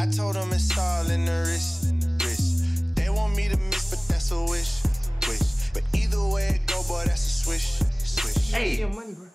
I told them it's all in the wrist, wrist. They want me to miss, but that's a wish, wish. But either way it go, boy, that's a swish, swish. Hey,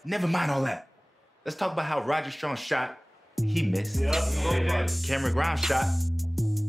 never mind all that. Let's talk about how Roderick Strong shot. He missed. Cameron Grimes shot.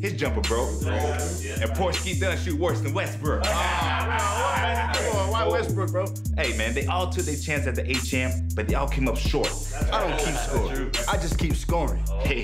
His jumper broke. And Porsche does shoot worse than Westbrook. Oh, why Westbrook, bro? Hey man, they all took their chance at the A champ, but they all came up short. I don't keep scoring. I just keep scoring. Oh, hey,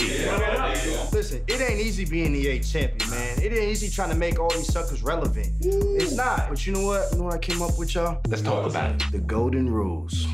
Listen, it ain't easy being the A champion, man. It ain't easy trying to make all these suckers relevant. It's not. But you know what? You know what I came up with, y'all? let's talk about it. The golden rules.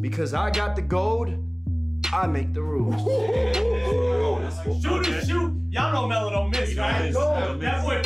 Because I got the gold, I make the rules.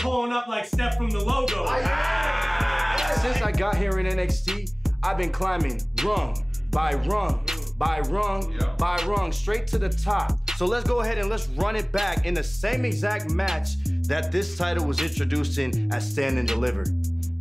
Pulling up like Steph from the logo. Ah. Since I got here in NXT, I've been climbing rung by rung by rung by rung straight to the top. So let's go ahead and let's run it back in the same exact match that this title was introduced in as Stand and Deliver.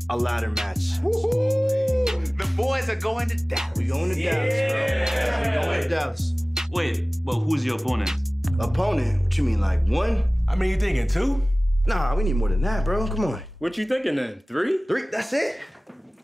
A ladder match. The boys are going to Dallas. We going to Dallas, bro. We going to Dallas. Wait, but who's your opponent? Opponent? What you mean, like one? I mean, you thinking two? Nah, we need more than that, bro. Come on. What you thinking then? Three? Three? That's it?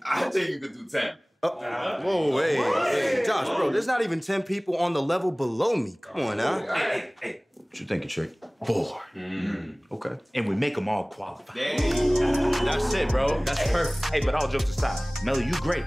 I think you could do 10. Oh. Whoa, hey, hey, Josh, bro, there's not even 10 people on the level below me. Come on now. Hey, hey, what you thinking, Trick? Four. Hmm. Okay. And we make them all qualify. That's it, bro. That's perfect. Hey, but all jokes aside, Melo, you great.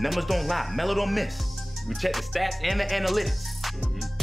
Numbers don't lie. Melo don't miss. We check the stats and the analytics. Mm-hmm.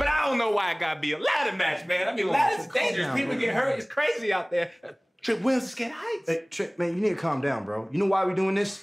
But I don't know why it gotta be a ladder match, man. I mean, ladders is dangerous. down, People bro. get hurt. It's crazy out there. Trick Williams is scared heights. Hey, Trick, man, you need to calm down, bro. You know why we're doing this?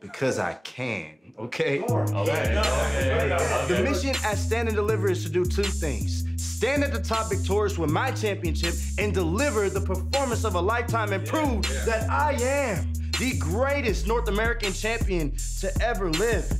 Because I can, okay? The mission at Stand and Deliver is to do two things. Stand at the top victorious with my championship and deliver the performance of a lifetime and prove that I am the greatest North American champion to ever live.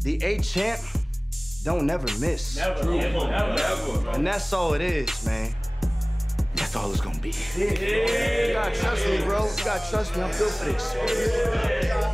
The A champ don't never miss. Never, never, never, And that's all it is, man. That's all it's gonna be. Yeah. You gotta trust me, bro. You gotta trust me. I'm built for this. Yeah.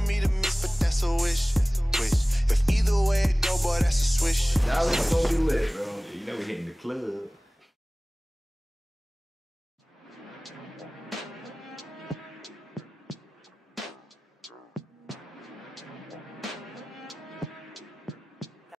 boy, that's a swish. Gonna be lit, bro. You know we hitting the club.